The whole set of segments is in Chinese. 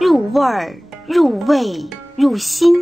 入味儿、入味、入心，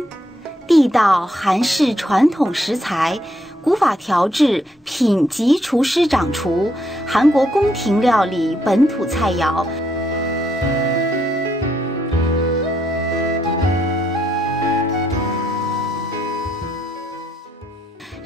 地道韩式传统食材，古法调制，品级厨师掌厨，韩国宫廷料理，本土菜肴。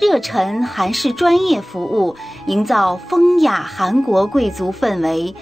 热忱韩式专业服务，营造风雅韩国贵族氛围。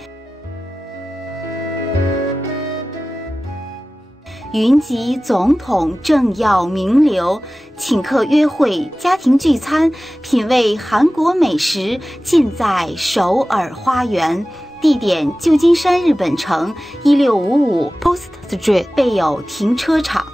云集总统政要名流，请客约会、家庭聚餐，品味韩国美食，尽在首尔花园。地点：旧金山日本城一六五五 Post Street，备有停车场。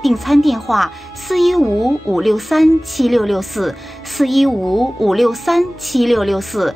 订餐电话：四一五五六三七六六四，四一五五六三七六六四。